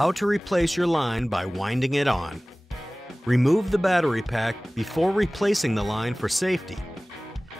How to replace your line by winding it on. Remove the battery pack before replacing the line for safety.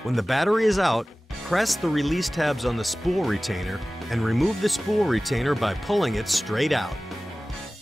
When the battery is out, press the release tabs on the spool retainer and remove the spool retainer by pulling it straight out.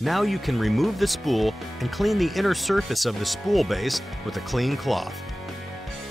Now you can remove the spool and clean the inner surface of the spool base with a clean cloth.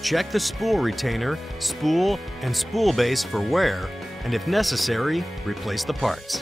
Check the spool retainer, spool, and spool base for wear, and if necessary, replace the parts.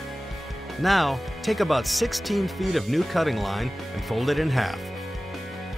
Now, take about 16 feet of new cutting line and fold it in half.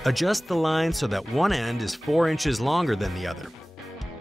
Adjust the line so that one end is 4 inches longer than the other.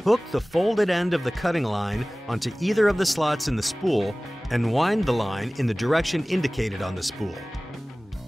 Hook the folded end of the cutting line onto either of the slots in the spool and wind the line in the direction indicated on the spool.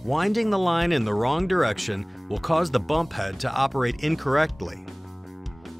Winding the line in the wrong direction will cause the bump head to operate incorrectly.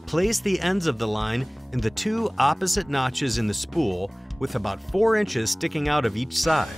Place the ends of the line in the two opposite notches in the spool with about 4 inches sticking out of each side.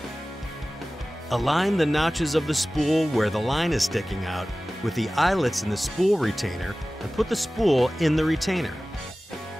Align the notches of the spool where the line is sticking out with the eyelets in the spool retainer and put the spool in the retainer.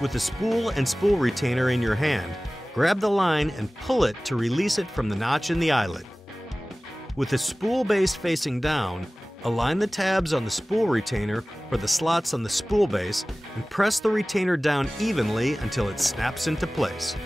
With the spool and spool retainer in your hand, grab the line and pull it to release it from the notch in the eyelet. With the spool base facing down, align the tabs on the spool retainer for the slots on the spool base and press the retainer down evenly until it snaps into place.